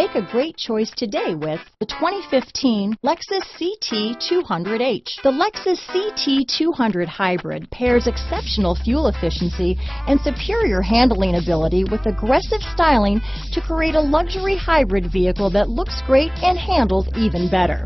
Make a great choice today with the 2015 Lexus CT200H. The Lexus CT200 Hybrid pairs exceptional fuel efficiency and superior handling ability with aggressive styling to create a luxury hybrid vehicle that looks great and handles even better.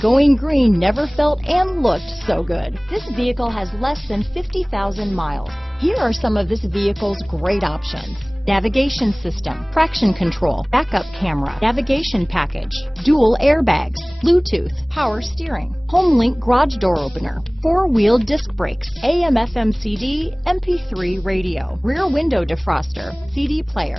Going green never felt and looked so good. This vehicle has less than 50,000 miles. Here are some of this vehicle's great options navigation system, traction control, backup camera, navigation package, dual airbags, Bluetooth, power steering, HomeLink garage door opener, four-wheel disc brakes, AM FM CD, MP3 radio, rear window defroster, CD player,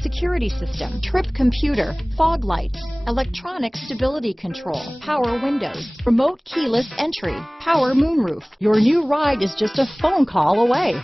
security system, trip computer, fog lights, electronic stability control, power windows, remote keyless entry, power moonroof. Your new ride is just a phone call away.